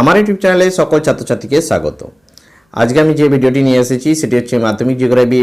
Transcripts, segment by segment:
আমার ইউটিউব চ্যানেলে সকল ছাত্রছাত্রীকে স্বাগত। আজকে আমি যে ভিডিওটি নিয়ে এসেছি, সেটি হচ্ছে মাধ্যমিক জিওগ্রাফি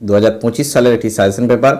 দু হাজার পঁচিশ সালের একটি সাজেশন পেপার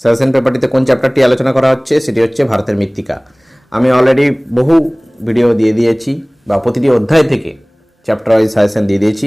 সাজেশন পেপারটিতে কোন চ্যাপ্টারটি আলোচনা করা হচ্ছে, সেটি হচ্ছে ভারতের মৃত্তিকা। আমি অলরেডি বহু ভিডিও দিয়ে দিয়েছি, বা প্রতিটি অধ্যায় থেকে চ্যাপ্টার ওয়াইজ সাজেশন দিয়ে দিয়েছি।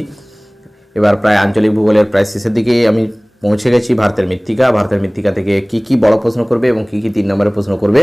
এবার প্রায় আঞ্চলিক ভূগোলের প্রায় শেষের দিকে আমি পৌঁছে গেছি ভারতের মৃত্তিকা। ভারতের মৃত্তিকা থেকে কি কি বড় প্রশ্ন করবে এবং কি কি তিন নম্বরের প্রশ্ন করবে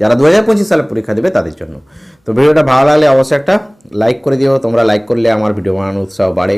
যারা দু হাজার পঁচিশ সালে পরীক্ষা দেবে তাদের জন্য। তো ভিডিওটা ভালো লাগলে অবশ্যই একটা লাইক করে দিও, তোমরা লাইক করলে আমার ভিডিও বানানোর উৎসাহ বাড়ে।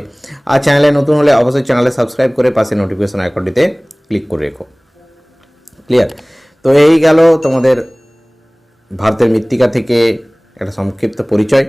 আর চ্যানেলে নতুন হলে অবশ্যই চ্যানেলে সাবস্ক্রাইব করে পাশে নোটিফিকেশন আইকনটিতে ক্লিক করে রেখো। ক্লিয়ার তো এই গেল তোমাদের ভারতের মৃত্তিকা থেকে একটা সংক্ষিপ্ত পরিচয়।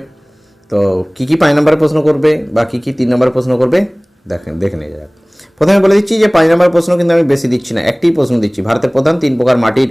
তো কী কী পাঁচ নম্বরের প্রশ্ন করবে বা কী কী তিন নম্বরের প্রশ্ন করবে? দেখেন দেখে নিয়ে যাক। প্রথমে বলে দিচ্ছি যে পাঁচ নম্বরের প্রশ্ন কিন্তু আমি বেশি দিচ্ছি না, একটি প্রশ্ন দিচ্ছি। ভারতের প্রধান তিন প্রকার মাটির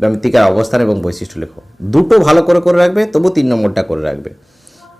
বা মৃত্তিকার অবস্থান এবং বৈশিষ্ট্য লেখো। দুটো ভালো করে করে রাখবে, তবু তিন নম্বরটা করে রাখবে।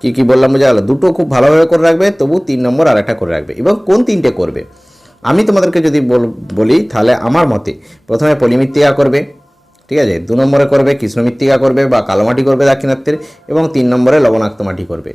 কী কী বললাম বোঝা গেল? দুটো খুব ভালোভাবে করে রাখবে, তবু তিন নম্বর আর একটা করে রাখবে। এবং কোন তিনটে করবে? আমি তোমাদেরকে যদি বল- তাহলে আমার মতে প্রথমে পলিমৃত্তিকা করবে, ঠিক আছে? দু নম্বরে করবে কৃষ্ণ মৃত্তিকা করবে বা কালো মাটি করবে দাক্ষিণাত্যের, এবং তিন নম্বরে লবণাক্ত মাটি করবে,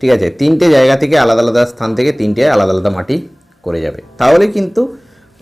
ঠিক আছে? তিনটে জায়গা থেকে আলাদা আলাদা স্থান থেকে তিনটে আলাদা আলাদা মাটি করে যাবে। তাহলে কিন্তু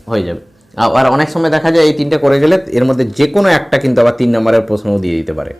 হয়ে যাবে। আর অনেক সময় দেখা যায় এই তিনটে করে গেলে এর মধ্যে যে কোনো একটা কিন্তু আবার তিন নম্বরের প্রশ্নও দিয়ে দিতে পারে।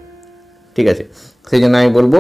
ঠিক আছে? সেই জন্য আমি বলব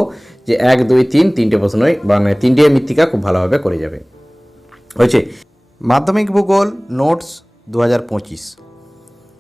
যে এক, দুই, তিন তিনটে প্রশ্নই মানে তিনটে মৃত্তিকা খুব ভালোভাবে করে যাবে। হয়েছে? মাধ্যমিক ভূগোল, নোটস দু হাজার পঁচিশ।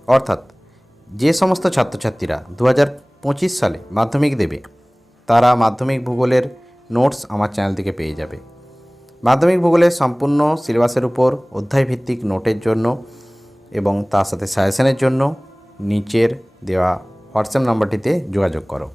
অর্থাৎ যে সমস্ত ছাত্রছাত্রীরা দু পঁচিশ সালে মাধ্যমিক দেবে, তারা মাধ্যমিক ভূগোলের নোটস আমার চ্যানেল থেকে পেয়ে যাবে। মাধ্যমিক ভূগোলের সম্পূর্ণ সিলেবাসের উপর অধ্যায়ভিত্তিক নোটের জন্য এবং তার সাথে সাজেশনের জন্য নিচের দেওয়া হোয়াটসঅ্যাপ নাম্বারটিতে যোগাযোগ করো।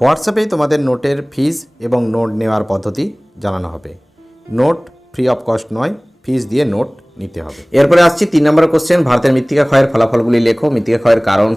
হোয়াটসঅ্যাপেই তোমাদের নোটের ফিজ এবং নোট নেওয়ার পদ্ধতি জানানো হবে। নোট ফ্রি অফ কস্ট নয়, ফিজ দিয়ে নোট নিতে হবে। এরপরে আসছি তিন নম্বর কোশ্চেন, ভারতের মৃত্তিকা ক্ষয়ের ফলাফলগুলি লেখো। মৃত্তিকা ক্ষয়ের কারণ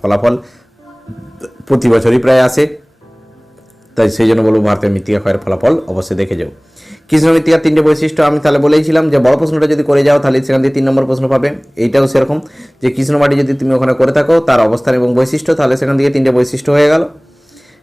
ফলাফল প্রতি বছরই প্রায় আসে। তাই সেই জন্য বলব ভারতের মৃত্তিকা ক্ষয়ের ফলাফল অবশ্যই দেখে যাও। কৃষ্ণ মৃত্তিকার তিনটে বৈশিষ্ট্য আমি তাহলে বলেইছিলাম যে বড় প্রশ্নটা যদি করে যাও তাহলে সেখান থেকে তিন নম্বর প্রশ্ন পাবে। এইটাও সেরকম যে কৃষ্ণ মাটি যদি তুমি ওখানে করে থাকো, তার অবস্থান এবং বৈশিষ্ট্য, তাহলে সেখান থেকে তিনটে বৈশিষ্ট্য হয়ে গেল।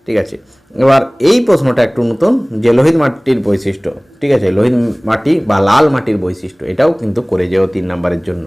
ঠিক আছে? এবার এই প্রশ্নটা একটু নতুন যে লোহিত মাটির বৈশিষ্ট্য। ঠিক আছে? লোহিত মাটি বা লাল মাটির বৈশিষ্ট্য, এটাও কিন্তু করে যেও তিন নম্বরের জন্য।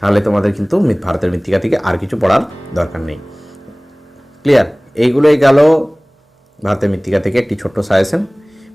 তাহলে তোমাদের কিন্তু ভারতের মৃত্তিকা থেকে আর কিছু পড়ার দরকার নেই। ক্লিয়ার? এইগুলোই গেল ভারতের মৃত্তিকা থেকে একটি ছোট্ট সাজেশন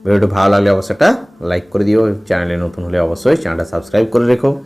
ভিডিওটি ভালো লাগলে অবশ্যই একটা লাইক করে দিও। চ্যানেলে নতুন হলে অবশ্যই চ্যানেলটা সাবস্ক্রাইব করে রেখো।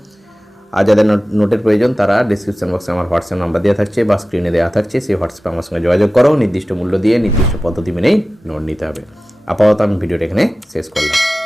আর যাদের নোট- নোটের প্রয়োজন, তারা ডিসক্রিপশন বক্সে আমার হোয়াটসঅ্যাপ নাম্বার দেওয়া থাকছে বা স্ক্রিনে দেওয়া থাকছে। সেই হোয়াটসঅ্যাপে আমার সঙ্গে যোগাযোগ করো। নির্দিষ্ট মূল্য দিয়ে নির্দিষ্ট পদ্ধতি মেনেই নোট নিতে হবে। আপাতত আমি ভিডিওটা এখানে শেষ করলাম।